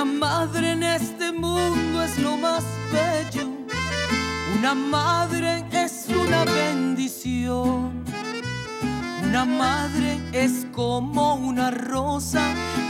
Una madre en este mundo es lo más bello. Una madre es una bendición. Una madre es como una rosa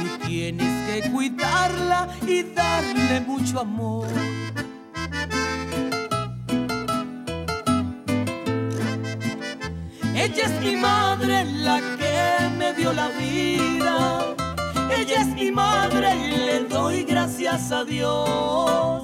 y tienes que cuidarla y darle mucho amor. Ella es mi madre, la que me dio la vida. Ella es mi madre gracias a Dios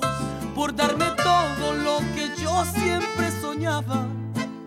por darme todo lo que yo siempre soñaba,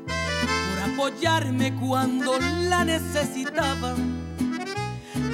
por apoyarme cuando la necesitaba.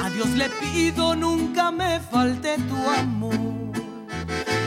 A Dios le pido nunca me falte tu amor.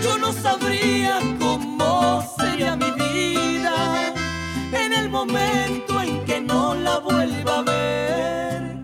Yo no sabría cómo sería mi vida en el momento en que no la vuelva a ver.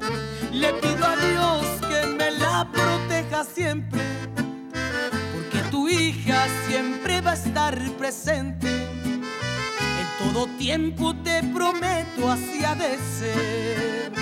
Le pido a Dios que me la proteja siempre, siempre va a estar presente. En todo tiempo te prometo así ha de ser.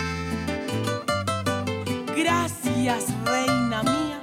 Gracias, reina mía,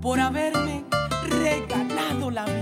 por haberme regalado la vida.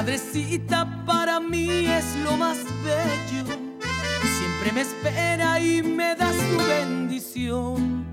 Madrecita para mí es lo más bello. Siempre me espera y me da su bendición.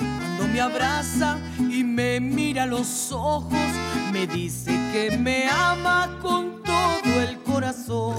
Cuando me abraza y me mira a los ojos, me dice que me ama con todo el corazón.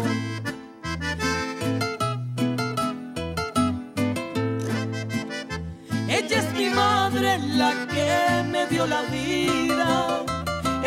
Ella es mi madre, la que me dio la vida.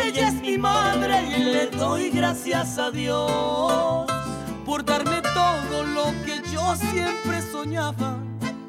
Ella es mi madre le doy gracias a Dios por darme todo lo que yo siempre soñaba,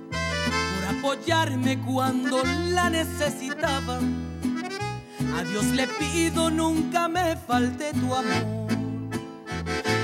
por apoyarme cuando la necesitaba. A Dios le pido nunca me falte tu amor.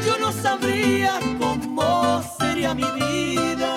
Yo no sabría cómo sería mi vida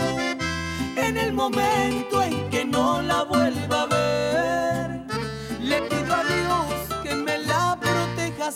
en el momento en que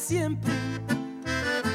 siempre,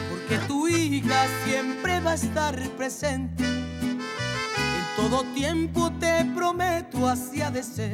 porque tu hija siempre va a estar presente. En todo tiempo te prometo así ha de ser,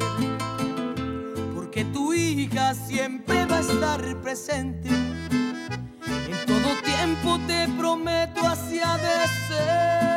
porque tu hija siempre va a estar presente. En todo tiempo te prometo así ha de